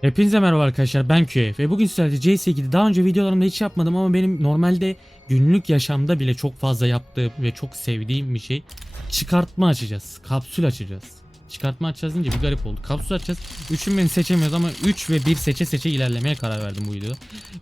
Hepinize merhaba arkadaşlar ben QF ve bugün sizlerle CS2'de daha önce videolarımda hiç yapmadım ama benim normalde günlük yaşamda bile çok fazla yaptığım ve çok sevdiğim bir şey çıkartma açacağız. Kapsül açacağız. Çıkartma açacağız deyince bir garip oldu. Kapsül açacağız. Üçün beni seçemiyoruz ama 3 ve 1 seçe seçe ilerlemeye karar verdim bu videoda.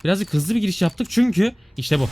Birazcık hızlı bir giriş yaptık çünkü işte bu.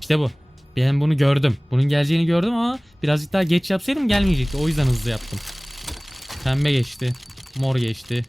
İşte bu. Ben bunu gördüm. Bunun geleceğini gördüm ama birazcık daha geç yapsaydım gelmeyecekti. O yüzden hızlı yaptım. Pembe geçti. Mor geçti.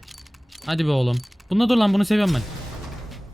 Hadi be oğlum. Bunda dur lan bunu seviyorum ben.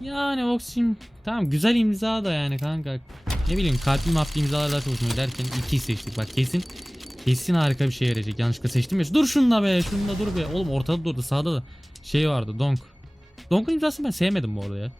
Yani Voxim tamam güzel imza da yani kanka. Ne bileyim kalpli mapli imzalar daha çok hoşuma giderken 2'yi seçtik bak kesin. Kesin harika bir şey verecek. Yanlışlıkla seçtim ya. Dur şununla be şununla dur be. Oğlum ortada durdu sağda da şey vardı donk. Donk'un imzasını ben sevmedim bu arada ya.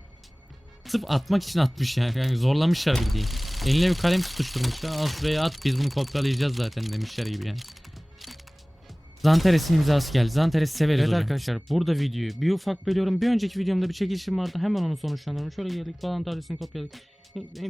Sırf atmak için atmış yani. yani zorlamışlar bildiğin. Eline bir kalem tutuşturmuşlar. Al şuraya at biz bunu kopyalayacağız zaten demişler gibi yani. Zanteres'in imzası geldi. Zanteres'i severiz Evet hocam. arkadaşlar burada videoyu bir ufak bölüyorum. Bir önceki videomda bir çekilişim vardı. Hemen onu sonuçlandırdım. Şöyle geldik. Balantaryos'unu kopyaladık.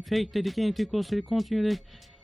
Fake dedik. Antikos dedik. Continue dedik.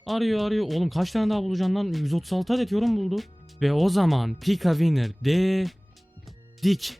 Arıyor arıyor. Oğlum kaç tane daha bulacaksın lan? 136 adet yorum buldu. Ve o zaman Pika Winner dedik.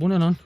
Bu ne lan?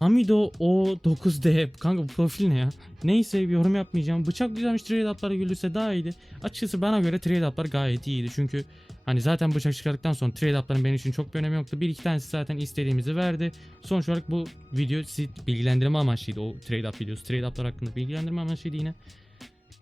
Amido O9D. Kanka bu profil ne ya? Neyse yorum yapmayacağım. Bıçak güzelmiş trade up'lara güldürse daha iyiydi. Açıkçası bana göre trade up'lar gayet iyiydi. Çünkü hani zaten bıçak çıkardıktan sonra trade up'ların benim için çok bir önemi yoktu. Bir iki tanesi zaten istediğimizi verdi. Sonuç olarak bu video bilgilendirme amaçlıydı. O trade up videosu. Trade up'lar hakkında bilgilendirme amaçlıydı yine.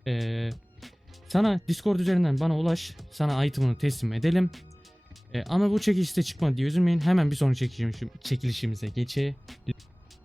Ee, sana Discord üzerinden bana ulaş. Sana item'ını teslim edelim. Ee, ama bu çekilişte çıkmadı diye üzülmeyin. Hemen bir sonraki çekilişim, çekilişimize geçelim.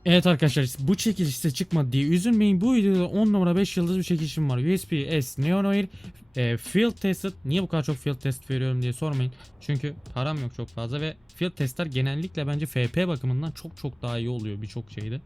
Evet arkadaşlar bu çekilişte çıkmadı diye üzülmeyin. Bu videoda 10 numara 5 yıldız bir çekilişim var. USB S Neon Oil e, Field Tested. Niye bu kadar çok Field Test veriyorum diye sormayın. Çünkü param yok çok fazla ve Field Testler genellikle bence FP bakımından çok çok daha iyi oluyor birçok şeyde.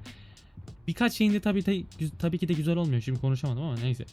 Birkaç şeyinde tabii, tabii, tabii ki de güzel olmuyor. Şimdi konuşamadım ama neyse.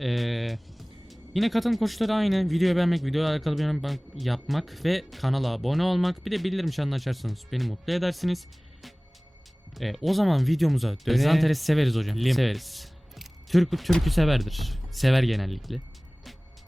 Ee, yine katılım koşulları aynı. Videoyu beğenmek, videoya alakalı bir yorum yapmak ve kanala abone olmak. Bir de bildirim çanını açarsanız beni mutlu edersiniz. E, o zaman videomuza dönelim. Zanteres severiz hocam. Lim. Severiz. Türk türkü severdir. Sever genellikle.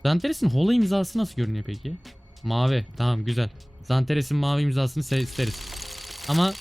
Zanteres'in holo imzası nasıl görünüyor peki? Mavi. Tamam güzel. Zanteres'in mavi imzasını isteriz. Ama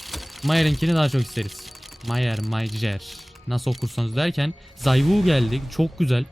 Mayer'inkini daha çok isteriz. Mayer, Mayer. Nasıl okursanız derken Zayvu geldi. Çok güzel.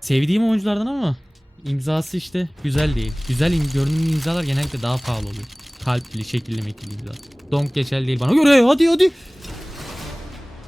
Sevdiğim oyunculardan ama imzası işte güzel değil. Güzel görünümlü imzalar genellikle daha pahalı oluyor. Kalpli, şekilli, mekilli imza. Donk geçerli değil bana göre. Hadi hadi.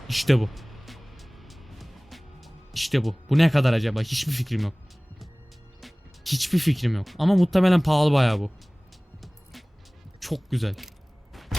İşte bu. İşte bu. Bu ne kadar acaba? Hiçbir fikrim yok. Hiçbir fikrim yok. Ama muhtemelen pahalı bayağı bu. Çok güzel.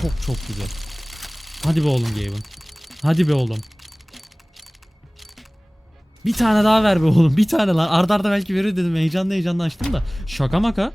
Çok çok güzel. Hadi be oğlum Gaven. Hadi be oğlum. Bir tane daha ver be oğlum. Bir tane lan. Arda arda belki verir dedim. Heyecanlı heyecanlı açtım da. Şaka maka.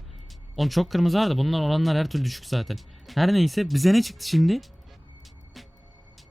On çok kırmızı vardı. Bunlar oranlar her türlü düşük zaten. Her neyse bize ne çıktı şimdi?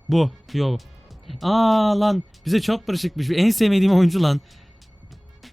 Bu. Yo. Aa lan bize Chopper çıkmış. En sevmediğim oyuncu lan.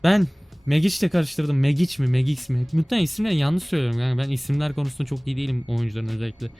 Ben Megic'le karıştırdım. Megic mi Megix mi? Muhtemelen isimleri yanlış söylüyorum. Yani ben isimler konusunda çok iyi değilim oyuncuların özellikle.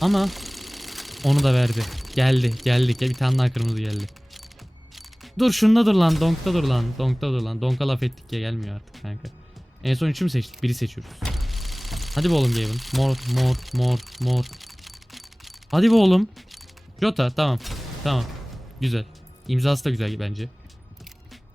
Ama onu da verdi. Geldi geldi. Bir tane daha kırmızı geldi. Dur şunda dur lan. Donk'ta dur lan. Donk'ta dur lan. Donk'a laf ettik ya gelmiyor artık kanka. En son üçü mü seçtik? Biri seçiyoruz. Hadi be oğlum Gaven. Mor, mor, mor, mor. Hadi be oğlum. Jota tamam. Tamam. Güzel. İmzası da güzel bence.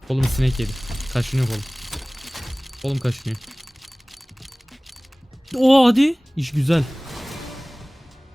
Oğlum sinek yedi. Kaşınıyor oğlum. Oğlum kaşınıyor. Oo hadi. İş güzel.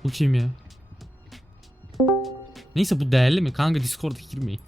Bu kim ya? Neyse bu değerli mi? Kanka Discord'a girmeyin.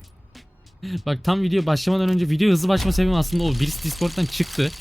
Bak tam video başlamadan önce video hızlı başlama sebebim aslında o. Birisi Discord'dan çıktı.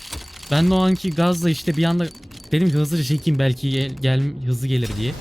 Ben de o anki gazla işte bir anda dedim ki hızlıca çekeyim belki gel, gel- hızlı gelir diye.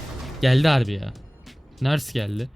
Geldi harbi ya. Nurse geldi.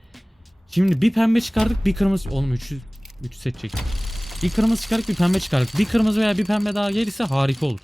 Şimdi bir pembe çıkardık bir kırmızı. Oğlum 3'ü 3 seçecek. Bir kırmızı çıkardık bir pembe çıkardık. Bir kırmızı veya bir pembe daha gelirse harika olur.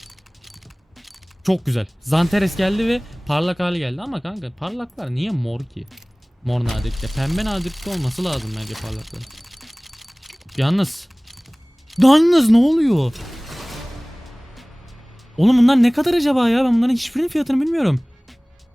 Çok güzel. Zanteres geldi ve parlak hali geldi ama kanka parlaklar niye mor ki? Mor nadirlikte. Pembe nadirlikte olması lazım bence parlaklar. Yalnız. Yalnız ne oluyor? Oğlum bunlar ne kadar acaba ya? Ben bunların hiçbirinin fiyatını bilmiyorum.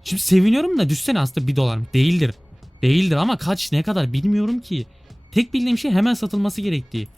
Şimdi seviniyorum da düşsene aslında 1 dolar mı? Değildir. Değildir ama kaç ne kadar bilmiyorum ki. Tek bildiğim şey hemen satılması gerektiği.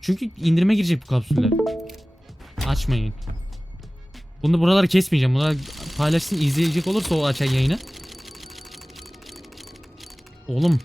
Çünkü indirime girecek bu kapsüller. Açmayın. Bunu buraları kesmeyeceğim. Bunlar paylaşsın izleyecek olursa o açan yayını. Oğlum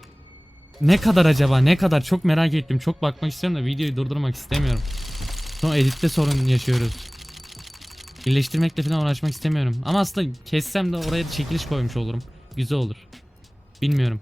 ne kadar acaba ne kadar çok merak ettim. Çok bakmak istiyorum da videoyu durdurmak istemiyorum. Sonra editte sorun yaşıyoruz. Birleştirmekle falan uğraşmak istemiyorum. Ama aslında kessem de oraya çekiliş koymuş olurum. Güzel olur. Bilmiyorum.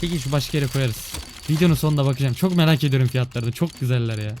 Peki şu başka yere koyarız. Videonun sonunda bakacağım. Çok merak ediyorum fiyatlarını. Çok güzeller ya.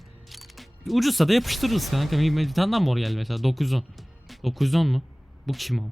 Ucuzsa da yapıştırırız kanka. Bir tane mor geldi mesela. 910. 910 mu? Bu kim o?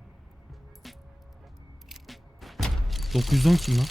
910 kim lan?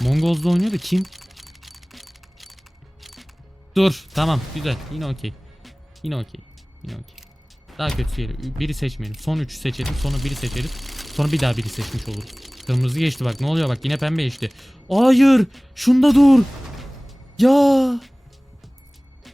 Mongolz'da oynuyor da kim? Dur tamam güzel yine okey. Yine okey. Yine. Daha kötü yeri. Biri seçmeyelim. Son 3'ü seçelim. Sonra biri seçeriz. Sonra bir daha biri seçmiş oluruz. Kırmızı geçti bak ne oluyor bak yine pembe geçti. Hayır şunda dur. Ya.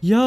Ya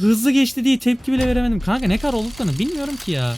hızlı geçti diye tepki bile veremedim. Kanka ne kadar olduklarını bilmiyorum ki ya.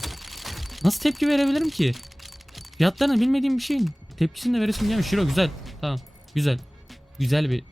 Nasıl tepki verebilirim ki? Fiyatlarını bilmediğim bir şeyin tepkisini de veresim gelmiş. Şiro güzel. Tamam. Güzel. Güzel bir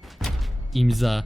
imza.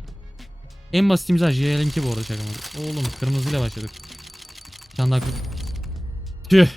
En basit imza JL'inki bu arada şaka maka. Oğlum kırmızıyla başladık. Çandak. Tüh.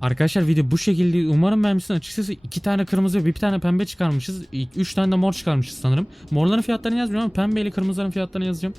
Arkadaşlar video bu şekilde umarım beğenmişsiniz. Açıkçası iki tane kırmızı ve bir tane pembe çıkarmışız. Üç tane de mor çıkarmışız sanırım. Morların fiyatlarını yazmıyorum ama pembe ile kırmızıların fiyatlarını yazacağım.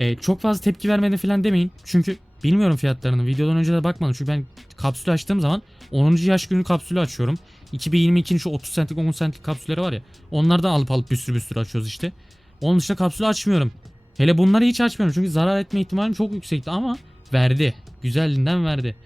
Ee, çok fazla tepki vermedi falan demeyin. Çünkü bilmiyorum fiyatlarını. Videodan önce de bakmadım. Çünkü ben kapsülü açtığım zaman 10. yaş günü kapsülü açıyorum. 2022'nin şu 30 centlik 10 centlik kapsülleri var ya. Onlardan alıp alıp bir sürü bir sürü açıyoruz işte. Onun dışında kapsülü açmıyorum. Hele bunları hiç açmıyorum. Çünkü zarar etme ihtimalim çok yüksekti ama verdi. Güzelliğinden verdi.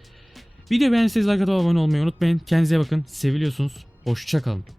Video beğendiyseniz like atıp abone olmayı unutmayın. Kendinize bakın. Seviliyorsunuz. Hoşçakalın.